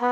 А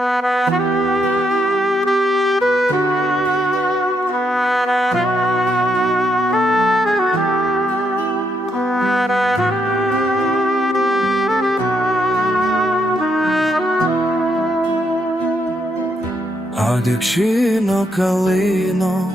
дівчино калино,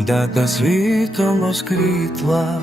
дата світом розквітла,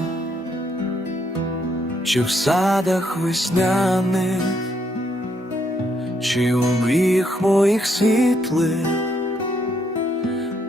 чи в садах весняних, у мріях моїх світлих,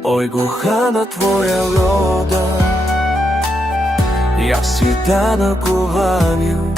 ой, кохана твоя рода, я світанок уганю,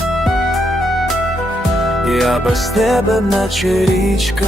я без тебе, наче річка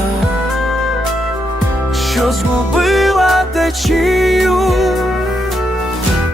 що згубила течію,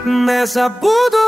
не забуду,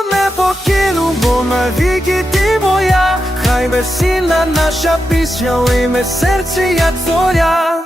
покину, бо навіки ти моя, хай весільна наша пісня, лине серці, як зоря.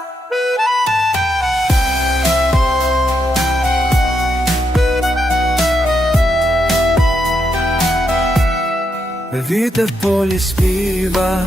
Вітер в полі співа,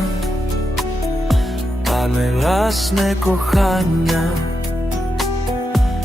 та не раз не кохання,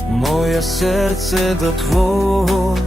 моє серце до твого,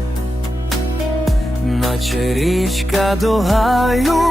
наче річка до гаю.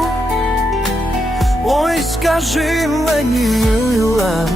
Ой, скажи мені, мила,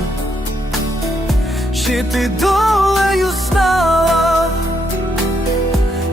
чи ти долею стала,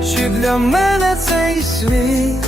чи для мене цей світ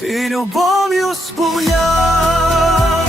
ти любов'ю сповняв.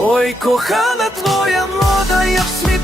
Ой, кохана твоя мода, я в світанок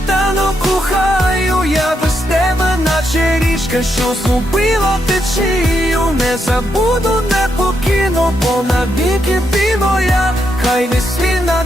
річка, що згубила течію, не забуду, не покину, бо навіки ти моя, хай не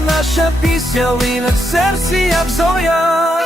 наша пісня, лине в серці, як зоря.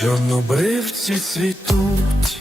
Чорнобривці цвітуть,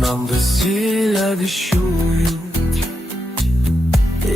нам весілля віщують,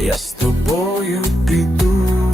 я з тобою піду,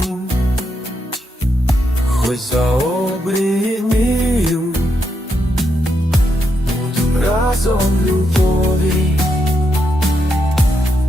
хоч за обрій мію, будем разом любові,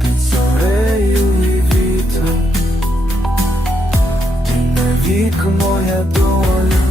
під зорею і вітром, ти навік моя доля.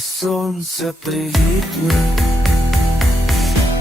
Сонце привітне,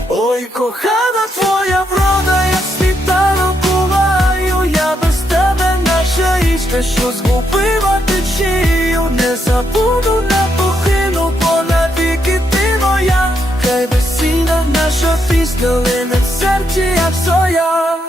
ой, кохана твоя врода, я світанок буваю, я без тебе наша річка, що згубила течію, не забуду, не покину, бо навіки ти моя, хай весільна наша пісня, лине в серці, як соя.